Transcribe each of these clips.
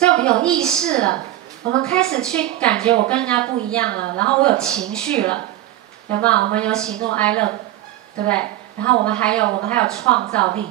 所以我们有意识了，我们开始去感觉我跟人家不一样了，然后我有情绪了，有没有？我们有喜怒哀乐，对不对？然后我们还有我们还有创造力，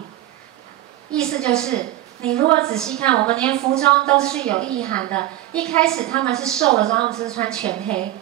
意思就是，你如果仔细看，我们连服装都是有意涵的。一开始他们是瘦的时候，他们是穿全黑，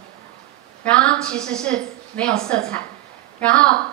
然后其实是没有色彩，然后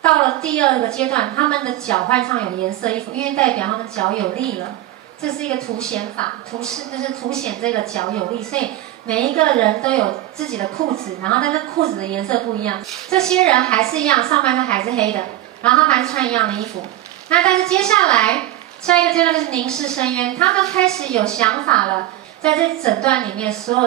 到了第二个阶段，他们的脚换上有颜色衣服，因为代表他们脚有力了。这是一个凸显法，凸示就是凸显这个脚有力，所以每一个人都有自己的裤子，然后但是裤子的颜色不一样。这些人还是一样，上半身还是黑的，然后他们还是穿一样的衣服。那但是接下来下一个阶段就是凝视深渊，他们开始有想法了。在这整段里面，所有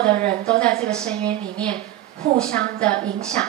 的人都在这个深渊里面互相的影响，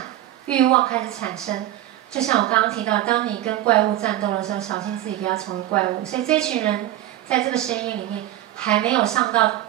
欲望开始产生。就像我刚刚提到，当你跟怪物战斗的时候，小心自己不要成为怪物。所以这群人。在这个深渊里面，还没有上到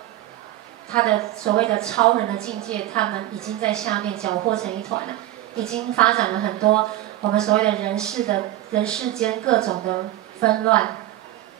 他的所谓的超人的境界，他们已经在下面搅和成一团了，已经发展了很多我们所谓的人世的人世间各种的纷乱。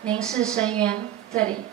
凝视深渊，这里，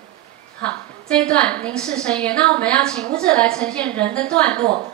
好，这一段凝视深渊，那我们要请舞者来呈现人的段落，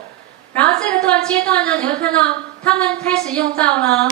然后这个段阶段呢，你会看到他们开始用到了，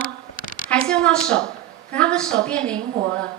还是用到手，可他们手变灵活了。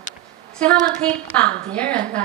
所以他们可以绑别人的，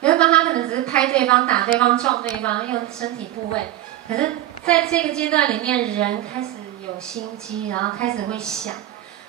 原本他可能只是拍对方、打对方、撞对方，用身体部位。可是在这个阶段里面，人开始有心机，然后开始会想。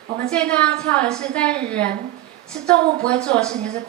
我们这一段要跳的是，在人是动物不会做的事情，就是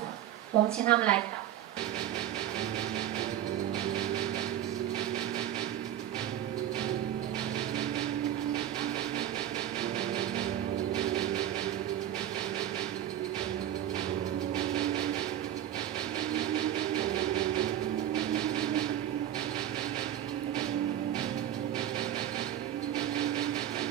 我们请他们来。